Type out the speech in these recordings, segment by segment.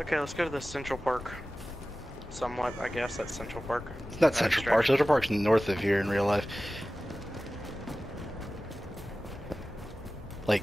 Okay, let's go to the Central Park. Somewhat, I guess, that's Central Park. It's not Central Park. Central Park's north of here in real life. Like,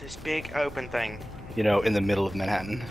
This big open thing. you know, in the middle of Manhattan.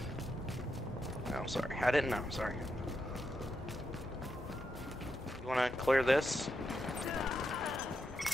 Oh, sorry. I didn't know. Sorry. You want to clear this?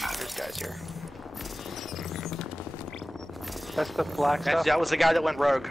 Ah, there's guys here. That's the black That, stuff. that was the guy that went rogue.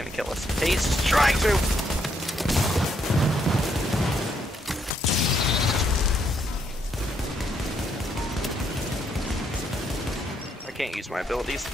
Gonna kill us. He's trying to! I can't use my abilities.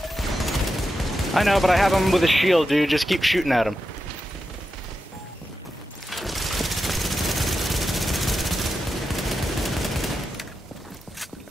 I know, but I have him with a shield, dude. Just keep shooting at him.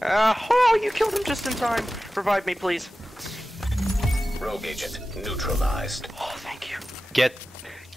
Uh, oh, you killed him just in time. Revive me, please. Rogue agent neutralized. Oh, thank you. Get,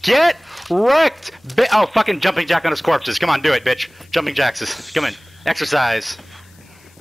get wrecked! Bi- oh, fucking jumping jack on his corpses. Come on, do it, bitch. Jumping jacks. Come in. Exercise.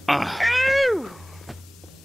Ugh. Ow!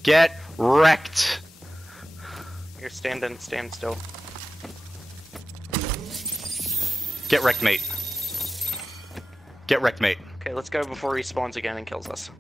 Get wrecked. You're standing, stand still. Get wrecked, mate. Get wrecked, mate. Okay, let's go before he spawns again and kills us.